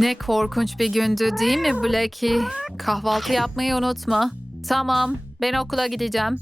Ne korkunç bir gündü değil mi Blackie? Kahvaltı yapmayı unutma. Tamam, ben okula gideceğim.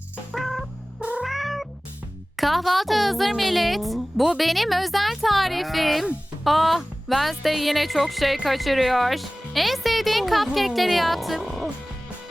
Kahvaltı hazır millet. Bu benim özel tarifim. Ah, Wednesday yine çok şey kaçırıyor. En sevdiğin cupcake'leri yaptım.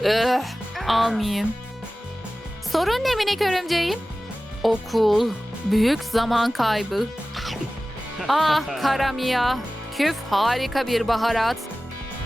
Üh, almayayım. Sorun ne minik örümceğim? Okul, büyük zaman kaybı. Ah karamia, küf harika bir baharat.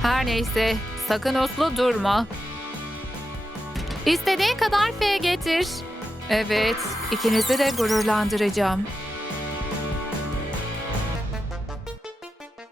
Her neyse, sakın uslu durma. İstediğin kadar F getir. Evet, ikinizi de gururlandıracağım.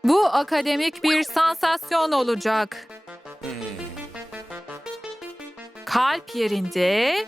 Bu akademik bir sansasyon olacak. Kalp yerinde.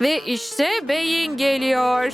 Ve işte beyin geliyor.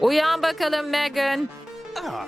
Uyan bakalım Megan.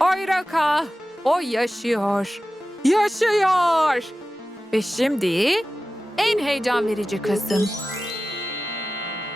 Oyraka. O yaşıyor. Yaşıyor. Ve şimdi en heyecan verici kısım.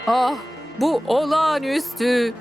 Ah bu olağanüstü.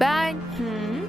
Ben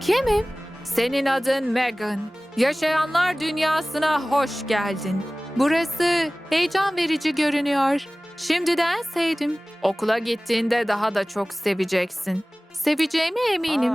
kimim? Senin adın Megan. Yaşayanlar dünyasına hoş geldin. Burası heyecan verici görünüyor. Şimdiden sevdim. Okula gittiğinde daha da çok seveceksin. Seveceğime eminim.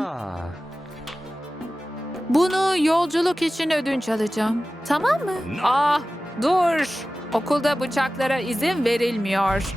Bunu yolculuk için ödünç alacağım. Tamam mı? Ah, dur. Okulda bıçaklara izin verilmiyor.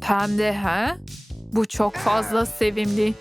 Hem de he? Bu çok fazla sevimli.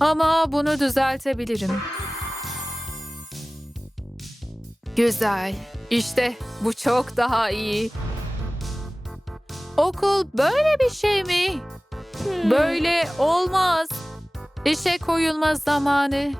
Ama bunu düzeltebilirim. Güzel. İşte bu çok daha iyi. Okul böyle bir şey mi? Böyle olmaz. İşe koyulma zamanı.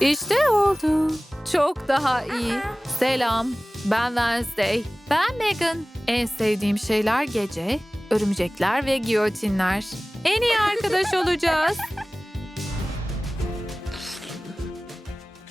İşte oldu. Çok daha iyi. Selam. Ben Wednesday. Ben Megan. En sevdiğim şeyler gece, örümcekler ve giyotinler. En iyi arkadaş olacağız.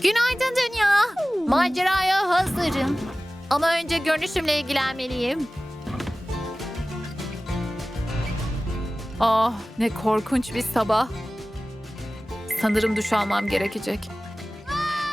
Günaydın dünya. Maceraya hazırım. Ama önce görünüşümle ilgilenmeliyim. Ah ne korkunç bir sabah. Sanırım duş almam gerekecek.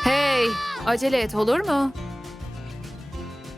Hey acele et olur mu?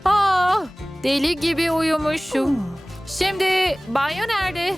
Ah deli gibi uyumuşum. Şimdi banyo nerede?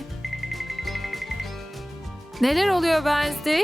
Neler oluyor Wednesday?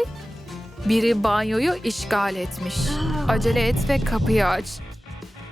Biri banyoyu işgal etmiş. Acele et ve kapıyı aç.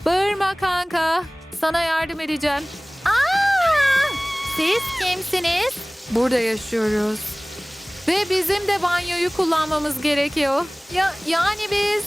Bağırma kanka. Sana yardım edeceğim. Aa! Siz kimsiniz? Burada yaşıyoruz. Ve bizim de banyoyu kullanmamız gerekiyor. Ya yani biz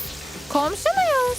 komşu muyuz?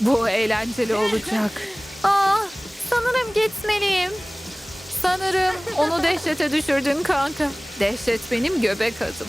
Bu eğlenceli olacak. Aa, sanırım gitmeliyim. Sanırım onu dehşete düşürdün kanka. Dehşet benim göbek adım.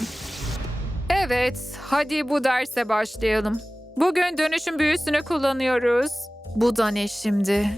Evet, hadi bu derse başlayalım. Bugün dönüşüm büyüsünü kullanıyoruz. Bu da ne şimdi?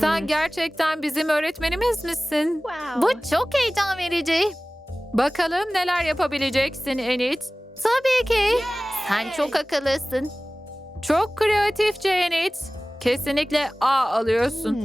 Sen gerçekten bizim öğretmenimiz misin? Bu çok heyecan verici. Bakalım neler yapabileceksin Enid. Tabii ki. Sen çok akıllısın. Çok kreatifçe Enid. Kesinlikle A alıyorsun.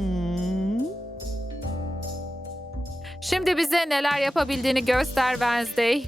Şimdi bize neler yapabildiğini göster Wednesday.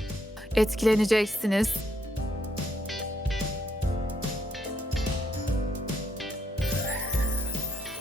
Etkileneceksiniz.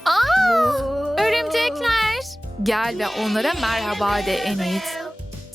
Aa, örümcekler. Gel ve onlara merhaba de Enid.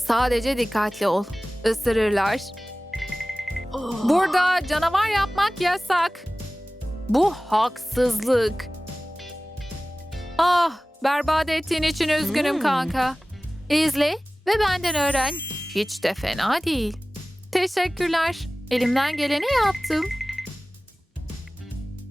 Sadece dikkatli ol. Isırırlar. Burada canavar yapmak yasak. Bu haksızlık. Ah, berbat ettiğin için üzgünüm kanka. İzle ve benden öğren. Hiç de fena değil. Teşekkürler. Elimden geleni yaptım.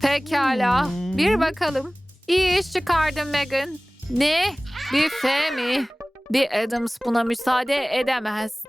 Pekala. Bir bakalım. İyi iş çıkardın Megan. Ne? Bir F mi? Bir Adams buna müsaade edemez.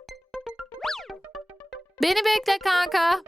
Beni bekle kanka.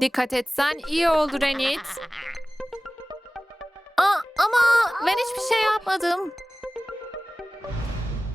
Dikkat etsen iyi olur Enid. Aa, ama ben hiçbir şey yapmadım.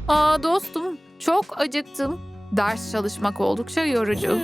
Aa dostum, çok acıktım. Ders çalışmak oldukça yorucu.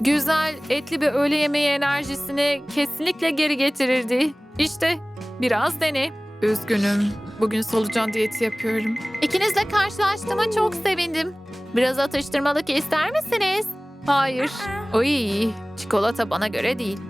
Güzel, etli bir öğle yemeği enerjisini kesinlikle geri getirirdi. İşte, biraz dene. Üzgünüm. Bugün solucan diyeti yapıyorum. İkinizle karşılaştığıma çok sevindim. Biraz atıştırmalık ister misiniz? Hayır. Oy, Çikolata bana göre değil.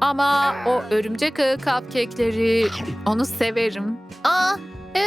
Ama o örümcek ağı cupcake'leri onu severim. Aa,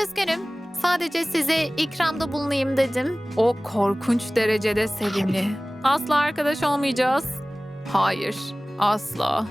üzgünüm. Sadece size ikramda bulunayım dedim. O korkunç derecede sevimli. Asla arkadaş olmayacağız. Hayır, asla.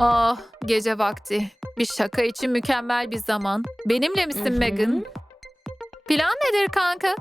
Ah, gece vakti. Bir şaka için mükemmel bir zaman. Benimle misin Megan? Plan nedir kanka?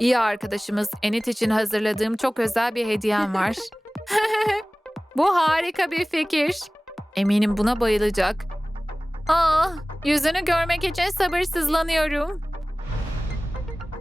İyi arkadaşımız Enit için hazırladığım çok özel bir hediyem var. Bu harika bir fikir. Eminim buna bayılacak. Aa, yüzünü görmek için sabırsızlanıyorum.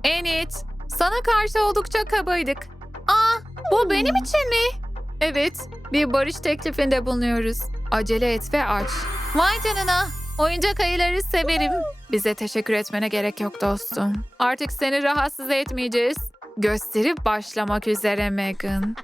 Enit, sana karşı oldukça kabaydık. Aa, bu benim için mi? Evet, bir barış teklifinde bulunuyoruz. Acele et ve aç. Vay canına. Oyuncak ayıları severim. Bize teşekkür etmene gerek yok dostum. Artık seni rahatsız etmeyeceğiz. Gösteri başlamak üzere Megan.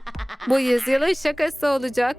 Bu yüzyılın şakası olacak.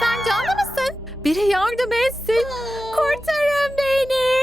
Sen canlı mısın? Biri yardım etsin. Kurtarın beni.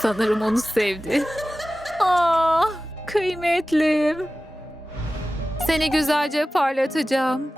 Sanırım onu sevdi. Aa, kıymetlim. Seni güzelce parlatacağım.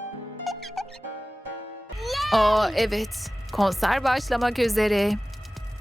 Aa, evet. Konser başlamak üzere.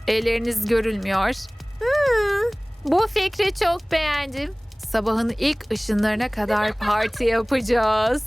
Elleriniz görülmüyor. Hmm, bu fikri çok beğendim. Sabahın ilk ışınlarına kadar parti yapacağız.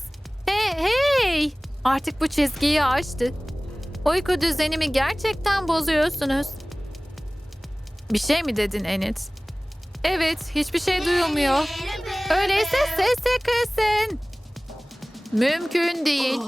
Hey hey! Artık bu çizgiyi aştı. Uyku düzenimi gerçekten bozuyorsunuz. Bir şey mi dedin Enid? Evet, hiçbir şey duyulmuyor. Öyleyse sesi kısın. Mümkün değil.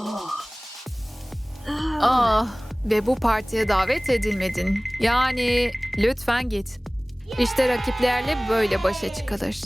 Ah, ve bu partiye davet edilmedin. Yani lütfen git. İşte rakiplerle böyle başa çıkılır.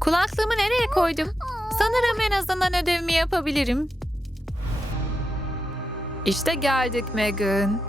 Kulaklığımı nereye koydum? Sanırım en azından ödevimi yapabilirim. İşte geldik Megan.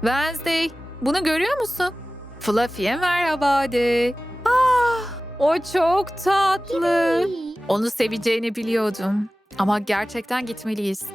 Wednesday, bunu görüyor musun? Fluffy'e merhaba de. Ah, o çok tatlı. Onu seveceğini biliyordum. Ama gerçekten gitmeliyiz.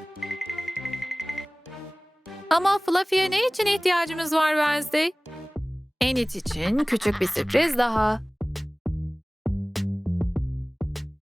Ama Fluffy'e ne için ihtiyacımız var Wednesday? Enid için küçük bir sürpriz daha.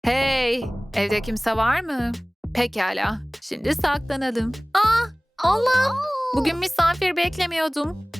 Hey, evde kimse var mı? Pekala, şimdi saklanalım. Aa, Allah'ım, bugün misafir beklemiyordum.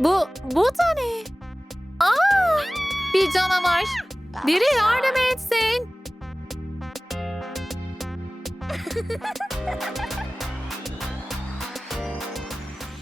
Bu, bu da ne? Aa, bir canavar. Biri yardım etsin.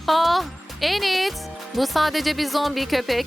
Ah, Enid. Bu sadece bir zombi köpek.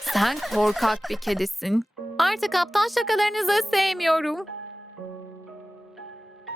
Sen korkak bir kedisin. Artık aptal şakalarınızı sevmiyorum.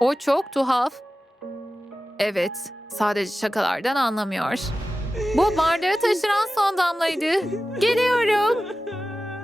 O çok tuhaf. Evet, sadece şakalardan anlamıyor. Bu bardağı taşıran son damlaydı. Geliyorum.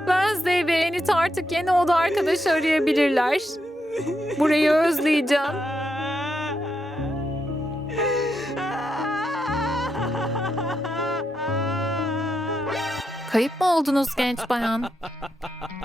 Wednesday ve Enid artık yeni oda arkadaşı arayabilirler. Burayı özleyeceğim. Kayıp mı oldunuz genç bayan?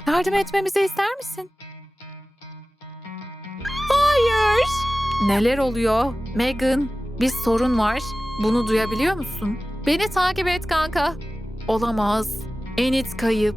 Yardım etmemizi ister misin? Hayır. Neler oluyor? Megan, bir sorun var. Bunu duyabiliyor musun? Beni takip et kanka. Olamaz. Enid kayıp.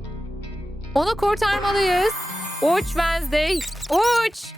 Onu kurtarmalıyız. Uç Wednesday. Uç.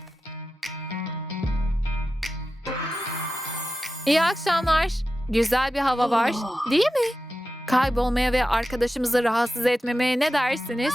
İyi akşamlar. Güzel bir hava var. Değil mi? Kaybolmaya ve arkadaşımızı rahatsız etmemeye ne dersiniz?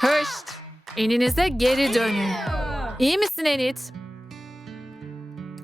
Hışt! Eninize geri dönün. İyi misin Enid?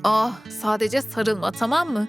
Ah, sadece sarılma tamam mı?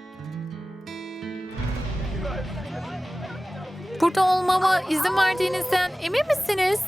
Burada olmama izin verdiğinizden emin misiniz?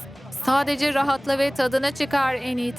Sadece rahatla ve tadına çıkar Enid.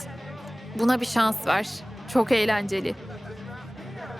Buna bir şans ver. Çok eğlenceli.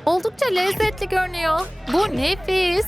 Oldukça lezzetli görünüyor. Bu nefis.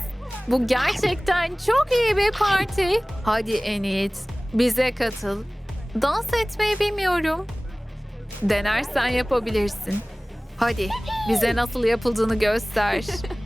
Bu gerçekten çok iyi bir parti. Hadi Enid, bize katıl. Dans etmeyi bilmiyorum. Denersen yapabilirsin. Hadi bize nasıl yapıldığını göster.